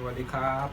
สวัสดีครับ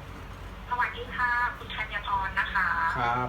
สวัสดีค่ะ คุณชัญพรนะคะ ครับ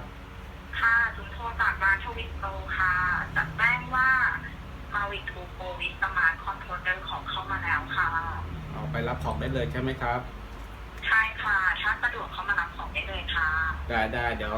ค่ะจุนโทรจากร้านทวิตโตค่ะ จัดแจ้งว่ามาวิทูโปวิสมาร์ทคอนโทรลเลอร์ของเข้ามาแล้วค่ะ เอาไปรับของได้เลยใช่ไหมครับ ใช่ค่ะ ถ้าสะดวกเข้ามารับของได้เลยค่ะ ได้ได้เดี๋ยว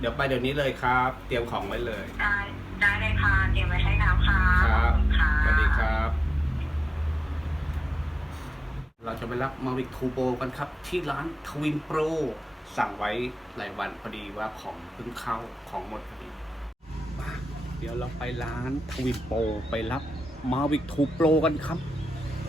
เดี๋ยวไปเดี๋ยวนี้เลยครับ เตรียมของไว้เลย ได้ได้เลยค่ะ เตรียมไว้ให้แล้วค่ะ ครับ ขอณค่ะ สวัสดีครับ เราจะ ไปรับมาวิกทูโบกันครับ ที่ร้านทวินโปรสั่งไว้หลายวันพอดีว่าของเพิ่งเข้าของหมดพอดีมาเดี๋ยวเราไปร้านทวินโปรไปรับมาวิกทูโปรกันครับ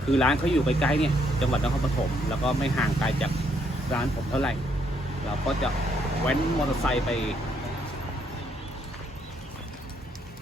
คือร้านเขาอยู่ใกล้ๆเนี่ย จังหวัดนครปฐมแล้วก็ไม่ห่างไกลจากร้านผมเท่าไหร่ เราก็จะแว้นมอเตอร์ไซค์ไป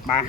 มา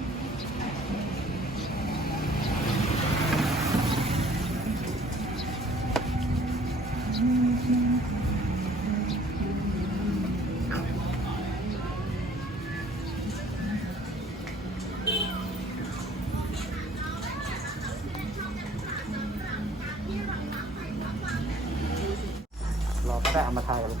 เราก็ได้เอามาทายกัน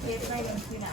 เทปได้ยังที่ไหน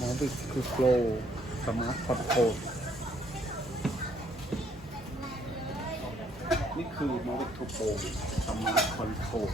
มอบิกคือโปรสมาร์ทคอนโทรลนี่คือมอบิกทูโปรสมาร์ทคอนโทรล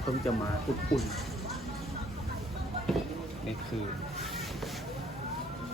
เพิ่งจะมาอุ่นๆนี่คือ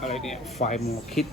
อะไรเนี่ย ไฟล์โมคิด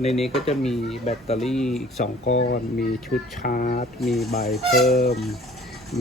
ในนี้ก็จะมีแบตเตอรี่อีกสองก้อน มีชุดชาร์จ มีใบเพิ่ม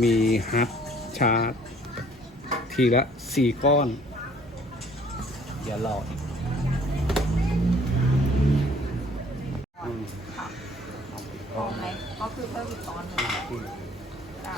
มีฮับชาร์จ ทีละสี่ก้อน อย่ารออีกอืมค่ะพร้อมไหมก็คือเพิ่มอีกตอนหนึ่งได้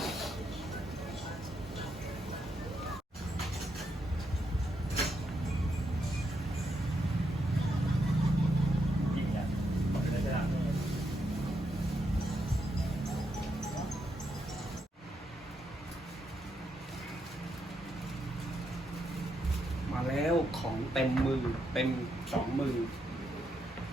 ของเต็มมือเต็มสองมือ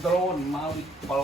โดรนมาวิโปร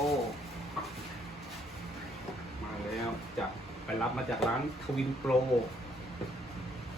มาแล้วจะไปรับมาจากร้านทวินโปร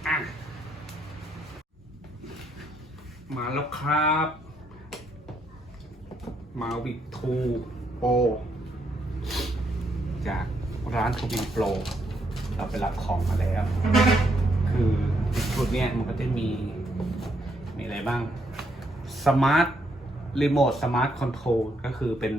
อะมาแล้วครับ มาวิทูโปจากร้านทวินโปรเราไปรับของมาแล้ว คือ ชุดเนี้ยมันก็จะมี มีอะไรบ้างสมาร์ทรีโมทสมาร์ทคอนโทรลก็คือเป็น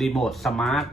รีโมทสมาร์ท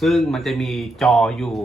ซึ่งมันจะมีจออยู่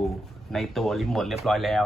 ในตัวรีโมทเรียบร้อยแล้ว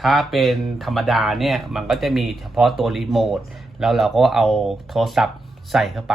ถ้าเป็นธรรมดาเนี่ย มันก็จะมีเฉพาะตัวรีโมท แล้วเราก็เอาโทรศัพท์ใส่เข้าไป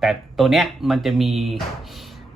แต่ตัวเนี้ยมันจะมี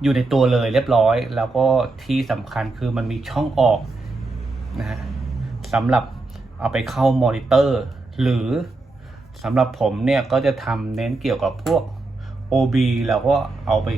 อยู่ในตัวเลยเรียบร้อย แล้วก็ที่สำคัญคือมันมีช่องออกนะฮะสำหรับ เอาไปเข้ามอนิเตอร์ หรือสำหรับผมเนี่ยก็จะทำเน้นเกี่ยวกับพวก OB แล้วก็เอาไป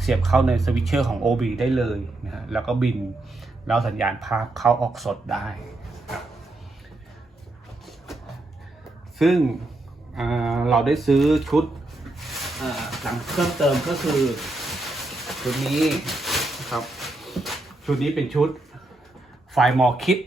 เสียบเข้าในสวิตเชอร์ของ OB ได้เลยนะฮะแล้วก็บินแล้วสัญญาณภาพเข้าออกสดได้ ซึ่งเราได้ซื้อชุดอ่าสั่งเพิ่มเติมก็คือ ชุดนี้นะครับ ชุดนี้เป็นชุดไฟมอคิด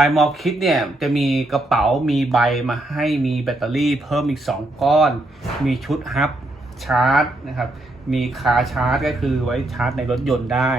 ไฟล์มอคิดเนี่ยจะมีกระเป๋ามีใบมาให้มีแบตเตอรี่เพิ่มอีก 2 ก้อน มีชุดฮับชาร์จนะครับ มีคาชาร์จก็คือไว้ชาร์จในรถยนต์ได้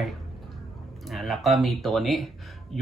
แล้วก็มีตัวนี้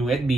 USB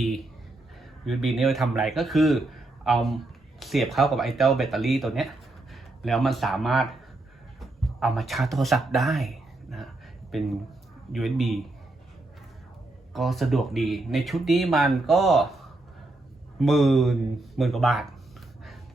USB นี่ไว้ทำอะไรก็คือเอาเสียบเข้ากับไอเจ้าแบตเตอรี่ตัวเนี้ยแล้วมันสามารถเอามาชาร์จโทรศัพท์ได้นะเป็น USB ก็สะดวกดีในชุดนี้มันก็ หมื่นหมื่นกว่าบาท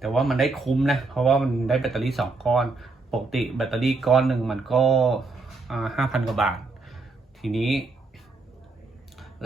แต่ว่ามันได้คุ้มนะ เพราะว่ามันได้แบตเตอรี่สองก้อน ปกติแบตเตอรี่ก้อนหนึ่งมันก็ห้าพันกว่าบาท ทีนี้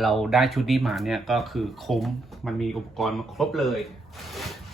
เราได้ชุดนี้มาเนี่ยก็คือคุ้ม มันมีอุปกรณ์มาครบเลย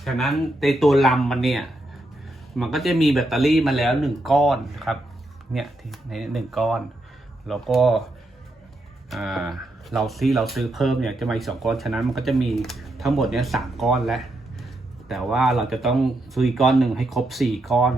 ฉะนั้นในตัวลำมันเนี่ย มันก็จะมีแบตเตอรี่มาแล้วหนึ่งก้อนครับ เนี่ยในหนึ่งก้อน แล้วก็ เราซื้อเราซื้อเพิ่มเนี่ยจะมาอีกสองก้อนฉะนั้นมันก็จะมีทั้งหมดเนี่ยสามก้อนแล้วแต่ว่าเราจะต้องซื้อก้อนหนึ่งให้ครบสี่ก้อน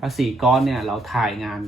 ถ้าสี่ก้อนเนี่ยเราถ่ายงาน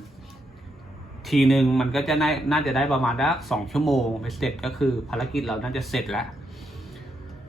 ทีหนึ่งมันก็จะน่าน่าจะได้ประมาณสักสองชั่วโมงไปเสร็จก็คือภารกิจเราน่าจะเสร็จแล้ว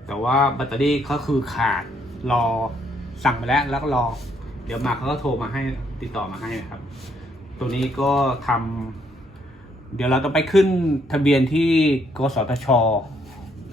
แต่ว่าแบตเตอรี่ก็คือขาดรอสั่งไปแล้วแล้วก็รอ เดี๋ยวมาเขาก็โทรมาให้ติดต่อมาให้นะครับ ตัวนี้ก็ทำ เดี๋ยวเราต้องไปขึ้นทะเบียนที่กสทช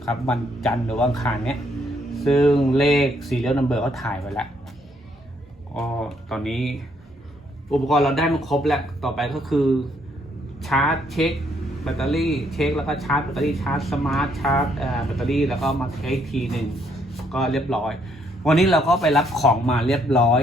ครับวันจันทร์หรือวันอังคารเนี้ยซึ่งเลข serial number เขาถ่ายไว้แล้วก็ตอนนี้อุปกรณ์เราได้มาครบแล้ว ต่อไปก็คือชาร์จเช็คแบตเตอรี่เช็คแล้วก็ชาร์จแบตเตอรี่ชาร์จสมาร์ทชาร์จแบตเตอรี่แล้วก็มาเทสทีหนึ่งก็เรียบร้อย วันนี้เราก็ไปรับของมาเรียบร้อย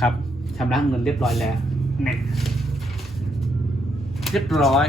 ครับชำระเงินเรียบร้อยแล้วเนี่ย เรียบร้อย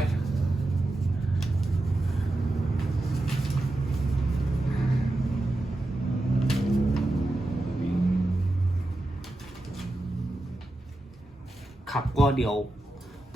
ครับก็เดี๋ยว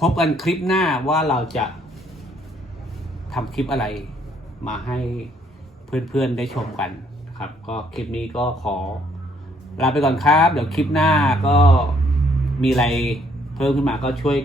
พบกันคลิปหน้าว่าเราจะทำคลิปอะไรมาให้เพื่อนๆได้ชมกันครับ ก็คลิปนี้ก็ขอลาไปก่อนครับ เดี๋ยวคลิปหน้าก็มีอะไรเพิ่มขึ้นมาก็ช่วย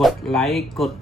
กดไลค์กด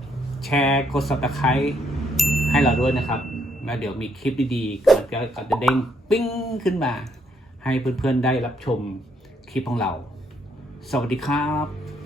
แชร์ กด subscribe ให้เราด้วยนะครับแล้วเดี๋ยวมีคลิปดีๆก็จะก็จะเด้งปิ้งขึ้นมา ให้เพื่อนๆได้รับชมคลิปของเรา สวัสดีครับ